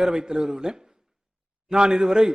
பேரவைத் தலைவர்களே நான் இதுவரை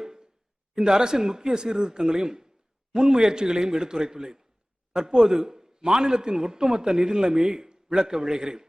இந்த அரசின் முக்கிய சீர்திருத்தங்களையும் முன்முயற்சிகளையும் எடுத்துரைத்துள்ளேன். தற்போது மாநிலத்தின் ஒட்டுமொத்த நிதி நிலைமையை விளக்க விழைகிறேன்.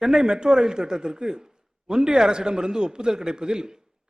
சென்னை மெட்ரோ ரயில் திட்டத்திற்கு ஒன்றிய அரசிடமிருந்து ஒப்புதல் கிடைப்பதில்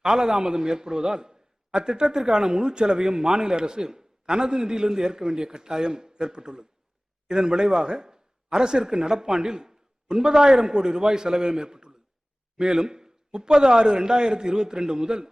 காலதாமதம் ஏற்படுவதால் அத்திட்டத்திற்கான முழு செலவையும் மாநில அரசு தனது நிதியிலிருந்து ஏற்க வேண்டிய கட்டாயம் ஏற்பட்டுள்ளது. இதன் விளைவாக அரசிற்கு நடப்பாண்டில் ஒன்பதாயிரம் கோடி ரூபாய் செலவினம் ஏற்பட்டுள்ளது. மேலும் முப்பது ஆறு ரெண்டாயிரத்தி இருபத்தி ரெண்டு முதல்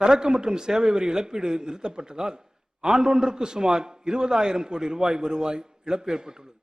சரக்கு மற்றும் சேவை வரி இழப்பீடு நிறுத்தப்பட்டதால் ஆண்டொன்றுக்கு சுமார் இருபதாயிரம் கோடி ரூபாய் வருவாய் இழப்பு ஏற்பட்டுள்ளது.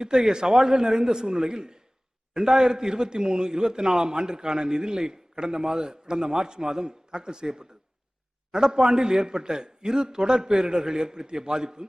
இத்தகைய சவால்கள் நிறைந்த சூழ்நிலையில் ரெண்டாயிரத்தி இருபத்தி மூணு இருபத்தி நாலாம் ஆண்டிற்கான நிதிநிலை கடந்த மாத கடந்த மார்ச் மாதம் தாக்கல் செய்யப்பட்டது. நடப்பாண்டில் ஏற்பட்ட இரு தொடர் பேரிடர்கள் ஏற்படுத்திய பாதிப்பு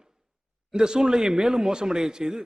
இந்த சூழ்நிலையை மேலும் மோசமடைய செய்து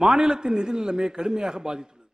மாநிலத்தின் நிதி நிலைமையை கடுமையாக பாதித்துள்ளது.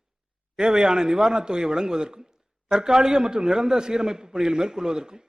தேவையான நிவாரணத் தொகையை வழங்குவதற்கும் தற்காலிக மற்றும் நிரந்தர சீரமைப்பு பணிகள் மேற்கொள்வதற்கும்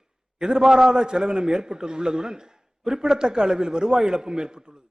எதிர்பாராத செலவினம் ஏற்பட்டு உள்ளதுடன் குறிப்பிடத்தக்க அளவில் வருவாய் இழப்பும் ஏற்பட்டுள்ளது.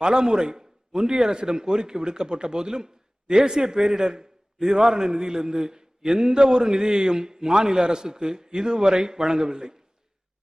பலமுறை ஒன்றிய அரசிடம் கோரிக்கை விடுக்கப்பட்ட போதிலும் தேசிய பேரிடர் நிவாரண நிதியிலிருந்து எந்த ஒரு நிதியையும் மாநில அரசுக்கு இதுவரை வழங்கவில்லை.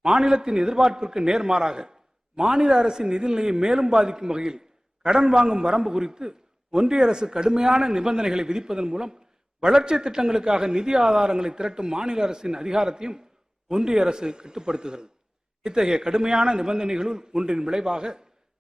மாநிலத்தின் எதிர்பார்ப்பிற்கு நேர்மாறாக மாநில அரசின் நிதிநிலையை மேலும் பாதிக்கும் வகையில் கடன் வாங்கும் வரம்பு குறித்து ஒன்றிய அரசு கடுமையான நிபந்தனைகளை விதிப்பதன் மூலம் வளர்ச்சி திட்டங்களுக்காக நிதி ஆதாரங்களை திரட்டும் மாநில அரசின் அதிகாரத்தையும் ஒன்றிய அரசு கட்டுப்படுத்துகிறது. இத்தகைய கடுமையான நிபந்தனைகளுள் ஒன்றின் விளைவாக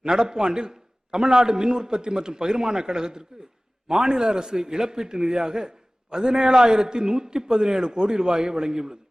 நடப்பு ஆண்டில் தமிழ்நாடு மின் உற்பத்தி மற்றும் பகிர்மான கழகத்திற்கு மாநில அரசு இழப்பீட்டு நிதியாக பதினேழாயிரத்தி நூற்றி பதினேழு கோடி ரூபாயை வழங்கியுள்ளது.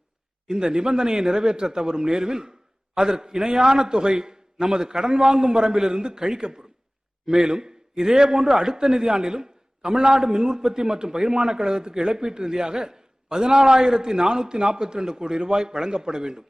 இந்த நிபந்தனையை நிறைவேற்ற தவறும் நேர்வில் அதற்கு இணையான தொகை நமது கடன் வாங்கும் வரம்பிலிருந்து கழிக்கப்படும். மேலும் இதேபோன்று அடுத்த நிதியாண்டிலும் தமிழ்நாடு மின் உற்பத்தி மற்றும் பகிர்மான கழகத்துக்கு இழப்பீட்டு நிதியாக பதினாலாயிரத்தி நானூற்றி நாற்பத்தி ரெண்டு கோடி ரூபாய் வழங்கப்பட வேண்டும்.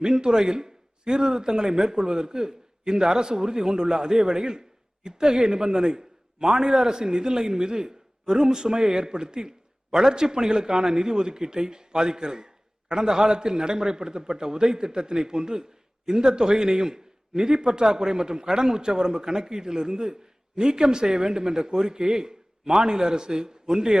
மின்துறையில் சீர்திருத்தங்களை மேற்கொள்வதற்கு இந்த அரசு உறுதி கொண்டுள்ள அதே வேளையில் இத்தகைய நிபந்தனை மாநில அரசின் நிதிநிலையின் மீது பெரும் சுமையை ஏற்படுத்தி வளர்ச்சிப் பணிகளுக்கான நிதி ஒதுக்கீட்டை பாதிக்கிறது. கடந்த காலத்தில் நடைமுறைப்படுத்தப்பட்ட உதய் திட்டத்தினை போன்று இந்த தொகையினையும் நிதி பற்றாக்குறை மற்றும் கடன் உச்சவரம்பு கணக்கீட்டிலிருந்து நீக்கம் செய்ய வேண்டும் என்ற கோரிக்கையை மாநில அரசு ஒன்றிய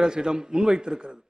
அரசிடம் முன்வைத்திருக்கிறது.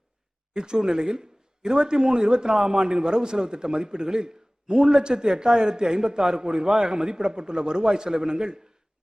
இச்சூழ்நிலையில் இருபத்தி மூணு இருபத்தி நாலாம் ஆண்டின் வரவு செலவு திட்ட மதிப்பீடுகளில் மூணு லட்சத்தி எட்டாயிரத்தி ஐம்பத்தி ஆறு கோடி ரூபாயாக மதிப்பிடப்பட்டுள்ள வருவாய் செலவினங்கள்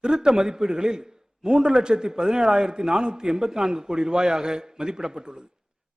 திருத்த மதிப்பீடுகளில் மூன்று லட்சத்தி பதினேழாயிரத்தி நானூற்றி எண்பத்தி நான்கு கோடி ரூபாயாக மதிப்பிடப்பட்டுள்ளது.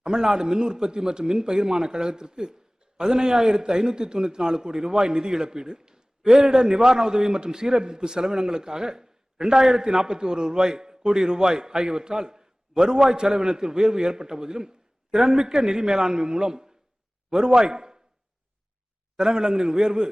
தமிழ்நாடு மின் உற்பத்தி மற்றும் மின் பகிர்மான கழகத்திற்கு பதினையாயிரத்து ஐநூற்றி தொண்ணூற்றி நாலு கோடி ரூபாய் நிதி இழப்பீடு பேரிடர் நிவாரண உதவி மற்றும் சீரமைப்பு செலவினங்களுக்காக ரெண்டாயிரத்தி நாற்பத்தி ஒரு ரூபாய் கோடி ரூபாய் ஆகியவற்றால் வருவாய் செலவினத்தில் உயர்வு ஏற்பட்ட போதிலும் திறன்மிக்க நிதி மேலாண்மை மூலம் வருவாய் செலவினங்களின் உயர்வு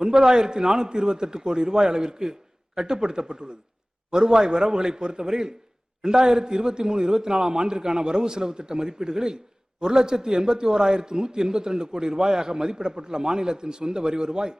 ஒன்பதாயிரத்தி நானூற்றி இருபத்தெட்டு கோடி ரூபாய் அளவிற்கு கட்டுப்படுத்தப்பட்டுள்ளது. வருவாய் வரவுகளை பொறுத்தவரையில் ரெண்டாயிரத்தி இருபத்தி மூணு இருபத்தி நாலாம் ஆண்டிற்கான வரவு செலவு திட்ட மதிப்பீடுகளில் ஒரு லட்சத்தி எண்பத்தி ஓராயிரத்து நூற்றி எண்பத்தி ரெண்டு கோடி ரூபாயாக மதிப்பிடப்பட்டுள்ள மாநிலத்தின் சொந்த வரி வருவாய்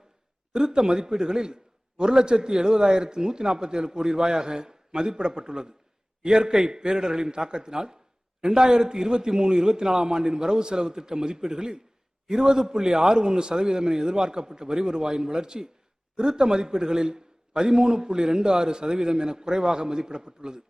திருத்த மதிப்பீடுகளில் ஒரு லட்சத்தி எழுபதாயிரத்து நூற்றி நாற்பத்தி ஏழு கோடி ரூபாயாக மதிப்பிடப்பட்டுள்ளது. இயற்கை பேரிடர்களின் தாக்கத்தினால் ரெண்டாயிரத்தி இருபத்தி மூணு இருபத்தி நாலாம் ஆண்டின் வரவு செலவு திட்ட மதிப்பீடுகளில் இருபது புள்ளி ஆறு ஒன்று சதவீதம் என எதிர்பார்க்கப்பட்ட வரி வருவாயின் வளர்ச்சி திருத்த மதிப்பீடுகளில் பதிமூணு புள்ளி ரெண்டு ஆறு சதவீதம் என குறைவாக மதிப்பிடப்பட்டுள்ளது.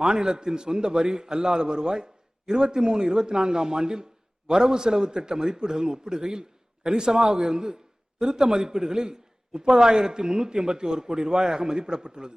மாநிலத்தின் சொந்த வரி அல்லாத வருவாய் இருபத்தி மூணு இருபத்தி நான்காம் ஆண்டில் வரவு செலவு திட்ட மதிப்பீடுகளின் ஒப்பிடுகையில் கணிசமாக உயர்ந்து திருத்த மதிப்பீடுகளில் முப்பதாயிரத்தி முன்னூற்றி எண்பத்தி ஒரு கோடி ரூபாயாக மதிப்பிடப்பட்டுள்ளது.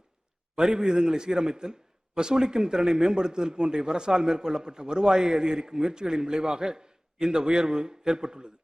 வரி விகிதங்களை சீரமைத்தல் வசூலிக்கும் திறனை மேம்படுத்துதல் போன்ற இவ்வரசால் மேற்கொள்ளப்பட்ட வருவாயை அதிகரிக்கும் முயற்சிகளின் விளைவாக இந்த உயர்வு ஏற்பட்டுள்ளது.